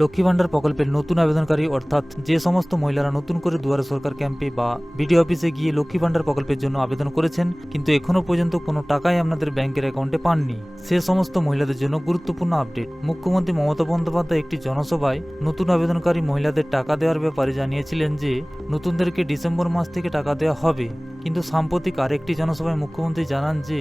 লক্ষ্মী ভাণ্ডার প্রকল্পের নতুন আবেদনকারী অর্থাৎ যে সমস্ত মহিলারা নতুন করে দুয়ারে সরকার ক্যাম্পে বা বিডিও অফিসে গিয়ে লক্ষ্মী ভাণ্ডার প্রকল্পের জন্য আবেদন করেছেন, কিন্তু এখনও পর্যন্ত কোনো টাকাই আপনাদের ব্যাংকের অ্যাকাউন্টে পাননি। সে সমস্ত মহিলাদের জন্য গুরুত্বপূর্ণ আপডেট। মুখ্যমন্ত্রী মমতা বন্দ্যোপাধ্যায় একটি জনসভায় নতুন আবেদনকারী মহিলাদের টাকা দেওয়ার ব্যাপারে জানিয়েছিলেন যে, নতুনদেরকে ডিসেম্বর মাস থেকে টাকা দেওয়া হবে। কিন্তু সাম্প্রতিক আরেকটি জনসভায় মুখ্যমন্ত্রী জানান যে,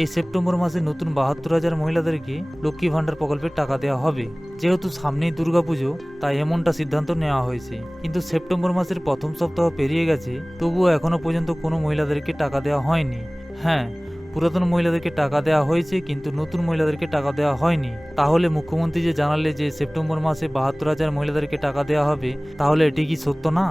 এই সেপ্টেম্বর মাসে নতুন বাহাত্তর হাজার মহিলাদেরকে লক্ষ্মী ভাণ্ডার প্রকল্পের টাকা দেওয়া হবে। যেহেতু সামনেই দুর্গাপুজো, তাই এমনটা সিদ্ধান্ত নেওয়া হয়েছে। কিন্তু সেপ্টেম্বর মাসের প্রথম সপ্তাহ পেরিয়ে গেছে, তবুও এখনও পর্যন্ত কোনো মহিলাদেরকে টাকা দেওয়া হয়নি। হ্যাঁ পুরাতন মহিলাদেরকে টাকা দেওয়া হয়েছে, কিন্তু নতুন মহিলাদেরকে টাকা দেওয়া হয়নি। তাহলে মুখ্যমন্ত্রী যে জানালে যে সেপ্টেম্বর মাসে বাহাত্তর হাজার মহিলাদেরকে টাকা দেওয়া হবে, তাহলে এটি কি সত্য না?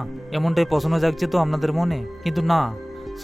এমনটাই প্রশ্ন জাগছে তো আপনাদের মনে? কিন্তু না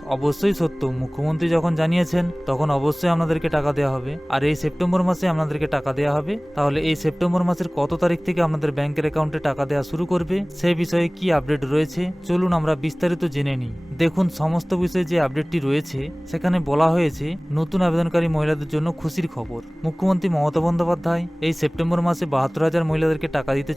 অবশ্যই সত্য। মুখ্যমন্ত্রী যখন জানিয়েছেন, তখন অবশ্যই আপনাদেরকে টাকা দেওয়া হবে। আর এই সেপ্টেম্বর মাসে আপনাদেরকে টাকা দেওয়া হবে। তাহলে এই সেপ্টেম্বর মাসের কত তারিখ থেকে আপনাদের ব্যাংকের অ্যাকাউন্টে টাকা দেওয়া শুরু করবে? সে বিষয়ে কি আপডেট রয়েছে? চলুন আমরা বিস্তারিত জেনে নিই। দেখুন, সমস্ত বিষয়ে যে আপডেটটি রয়েছে, সেখানে বলা হয়েছে, নতুন আবেদনকারী মহিলাদের জন্য খুশির খবর। মুখ্যমন্ত্রী মমতা বন্দ্যোপাধ্যায় এই সেপ্টেম্বর মাসে বাহাত্তর হাজার মহিলাদেরকে টাকা দিতে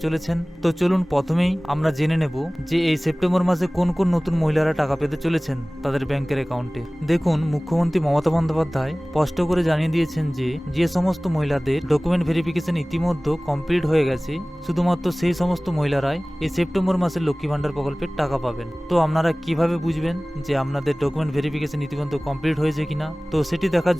চলেছেন। তো চলুন, প্রথমেই আমরা জেনে নেব যে এই সেপ্টেম্বর মাসে কোন কোন নতুন মহিলারা টাকা পেতে চলেছেন তাদের ব্যাংকের অ্যাকাউন্টে। দেখুন, মুখ্যমন্ত্রী মমতা বন্দ্যোপাধ্যায় স্পষ্ট করে জানিয়ে দিয়েছেন যে যে সমস্ত মহিলাদের ডকুমেন্ট ভেরিফিকেশন ইতিমধ্যে কমপ্লিট হয়ে গেছে, শুধুমাত্র সেই সমস্ত মহিলারাই এই সেপ্টেম্বর মাসের লক্ষ্মী ভাণ্ডার প্রকল্পের টাকা পাবেন। তো আপনারা কীভাবে বুঝবেন যে আপনাদের ডকুমেন্ট ভেরিফিকেশন ইতিমধ্যে কমপ্লিট হয়েছে কিনা? তো সেটি দেখার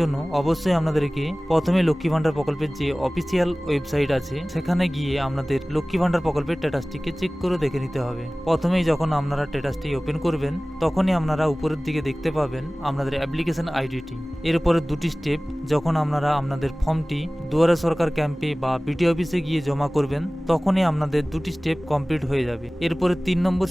জন্য অবশ্যই আপনাদেরকে প্রথমে লক্ষ্মী ভাণ্ডার প্রকল্পের যে অফিসিয়াল ওয়েবসাইট আছে, সেখানে গিয়ে আপনাদের লক্ষ্মী ভাণ্ডার প্রকল্পের স্ট্যাটাসটিকে চেক করে দেখে নিতে হবে। প্রথমেই যখন আপনারা স্ট্যাটাসটি ওপেন করবেন, তখনই আপনারা উপরের দিকে দেখতে পাবেন আপনাদের অ্যাপ্লিকেশন আইডিটি এরপরে দুটি স্টেপ যখন আপনারা আপনাদের ফর্মটি দুয়ারে সরকার ক্যাম্পে বা বিটি অফিসে গিয়ে জমা করবেন, তখনই আপনাদের দুটি স্টেপ কমপ্লিট হয়ে যাবে। এরপরে তিন নম্বর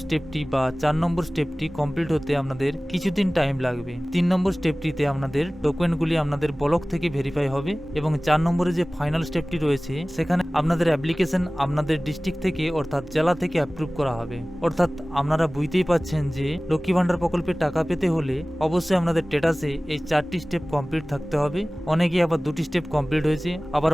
স্টেপটি বা চার নম্বর স্টেপটি কমপ্লিট হতে আপনাদের কিছুদিন টাইম লাগবে। তিন নম্বর স্টেপটিতে আপনাদের ডকুমেন্টগুলি আপনাদের ব্লক থেকে ভেরিফাই হবে এবং চার নম্বরে যে ফাইনাল স্টেপটি রয়েছে, সেখানে আপনাদের অ্যাপ্লিকেশন আপনাদের ডিস্ট্রিক্ট থেকে অর্থাৎ জেলা থেকে অ্যাপ্রুভ করা হবে। অর্থাৎ আপনারা বুঝতেই পাচ্ছেন যে লক্ষ্মী ভাণ্ডার প্রকল্পে টাকা পেতে হলে অবশ্যই আপনাদের স্টেটাসে এই চারটি স্টেপ কমপ্লিট থাকতে হবে। অনেকে আবার দুটি স্টেপ কমপ্লিট হয়েছে, আবার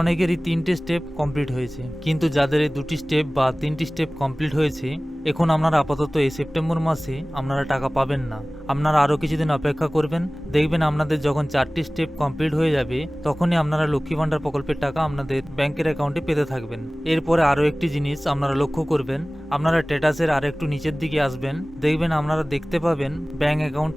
অনেকেরই তিনটে স্টেপ কমপ্লিট হয়েছে। কিন্তু যাদের এই দুটি স্টেপ বা তিনটি স্টেপ কমপ্লিট হয়েছে এখন আপনারা আপাতত এই সেপ্টেম্বর মাসে আপনারা টাকা পাবেন না। আপনারা আরও কিছুদিন অপেক্ষা করবেন, দেখবেন আপনাদের যখন চারটি স্টেপ কমপ্লিট হয়ে যাবে, তখনই আপনারা লক্ষ্মী ভাণ্ডার প্রকল্পের টাকা আপনাদের ব্যাংকের অ্যাকাউন্টে পেতে থাকবেন। এরপরে আরও একটি জিনিস আপনারা লক্ষ্য করবেন, আপনারা টেটাসের আর একটু নিচের দিকে আসবেন, দেখবেন আপনারা দেখতে পাবেন bank account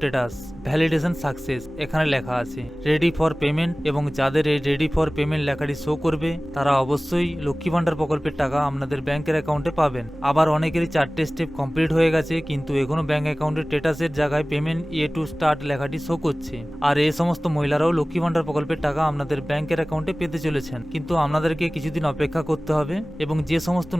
status validation success, এখানে লেখা আছে। রেডি ফর পেমেন্ট এবং যাদের এই রেডি ফর পেমেন্ট লেখাটি শো করবে, তারা অবশ্যই লক্ষ্মী ভাণ্ডার প্রকল্পের টাকা আপনাদের ব্যাংকের অ্যাকাউন্টে পাবেন। আবার অনেকেরই চারটে স্টেপ কমপ্লিট হয়ে গেছে, কিন্তু এখনও ব্যাঙ্ক অ্যাকাউন্টের স্টেটাসের জায়গায় পেমেন্ট ইয়ে টু স্টার্ট লেখাটি শো করছে। আর এই সমস্ত মহিলারাও লক্ষ্মী ভাণ্ডার প্রকল্পের টাকা আপনাদের ব্যাংকের অ্যাকাউন্টে পেতে চলেছেন। কিন্তু আপনাদেরকে কিছুদিন অপেক্ষা করতে হবে এবং যে সমস্ত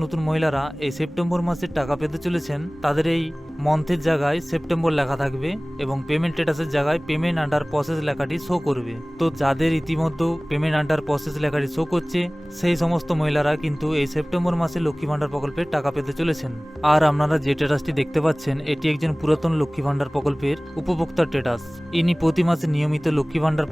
নতুন মহিলারা এই সেপ্টেম্বর মাসের টাকা পেতে চলেছেন, তাদের এই মন্থের জায়গায় সেপ্টেম্বর লেখা থাকবে এবং পেমেন্ট স্টেটাসের জায়গায় পেমেন্ট আন্ডার প্রসেস লেখাটি শো করবে। তো যাদের ইতিমধ্যে পেমেন্ট আন্ডার প্রসেস লেখাটি শো করছে, সেই সমস্ত মহিলারা কিন্তু এই সেপ্টেম্বর মাসে লক্ষ্মী ভাণ্ডার প্রকল্পের টাকা পেতে চলেছেন। আর আপনারা যে স্ট্যাটাসটি দেখতে পাচ্ছেন, এটি একজন পুরাতন লক্ষ্মী ভাণ্ডার প্রকল্পের উপভোক্তার স্ট্যাটাস ইনি প্রতি মাসে নিয়মিত লক্ষ্মী ভাণ্ডার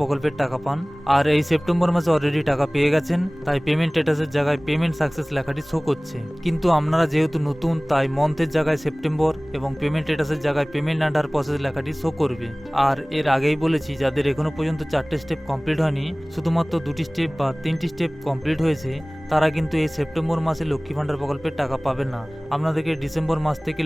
প্রকল্পের টাকা পান। আর এই সেপ্টেম্বর মাসে অলরেডি টাকা পেয়ে গেছেন, তাই পেমেন্ট স্ট্যাটাসের জায়গায় পেমেন্ট সাকসেস লেখাটি শো করছে। কিন্তু আপনারা যেহেতু নতুন, তাই মন্থের জায়গায় সেপ্টেম্বর এবং পেমেন্ট স্ট্যাটাসের জায়গায় পেমেন্ট আন্ডার প্রসেস লেখাটি শো করবে। আর এর আগেই বলেছি, যাদের এখনও পর্যন্ত চারটে স্টেপ কমপ্লিট হয়নি, শুধুমাত্র দুটি স্টেপ বা তিনটি স্টেপ কমপ্লিট হয়েছে, তারা কিন্তু এই সেপ্টেম্বর মাসে লক্ষ্মী ভাণ্ডার প্রকল্পের টাকা পাবেন না। আপনাদেরকে ডিসেম্বর মাস থেকে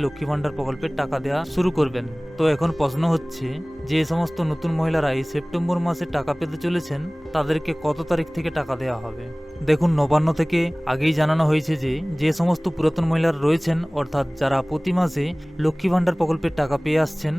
লক্ষ্মী ভাণ্ডার প্রকল্পের টাকা দেওয়া শুরু করবেন। তো এখন প্রশ্ন হচ্ছে, যে সমস্ত নতুন মহিলারা এই সেপ্টেম্বর মাসে টাকা পেতে চলেছেন, তাদেরকে কত তারিখ থেকে টাকা দেওয়া হবে? দেখুন, নবান্ন থেকে আগেই জানানো হয়েছে যে যে সমস্ত পুরাতন মহিলারা রয়েছেন, অর্থাৎ যারা প্রতি মাসে লক্ষ্মী ভাণ্ডার প্রকল্পের টাকা পেয়ে আসছেন,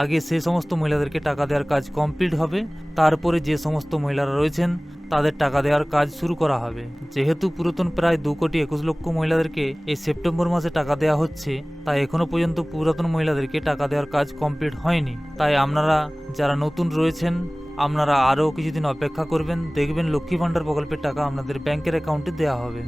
আগে সে সমস্ত মহিলাদেরকে টাকা দেওয়ার কাজ কমপ্লিট হবে, তারপরে যে সমস্ত মহিলারা রয়েছেন, তাদের টাকা দেওয়ার কাজ শুরু করা হবে। যেহেতু পুরাতন প্রায় দু কোটি একুশ লক্ষ মহিলাদেরকে এই সেপ্টেম্বর মাসে টাকা দেওয়া হচ্ছে, তাই এখনও পর্যন্ত পুরাতন মহিলাদেরকে টাকা দেওয়ার কাজ কমপ্লিট হয়নি। তাই আপনারা যারা নতুন রয়েছেন আপনারা আরও কিছুদিন অপেক্ষা করবেন, দেখবেন লক্ষ্মী ভাণ্ডার প্রকল্পের টাকা আপনাদের ব্যাংকের অ্যাকাউন্টে দেওয়া হবে।